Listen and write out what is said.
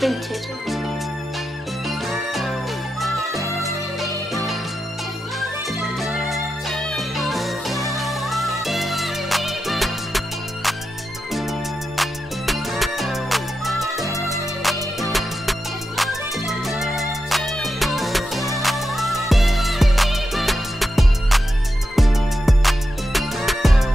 Vintage.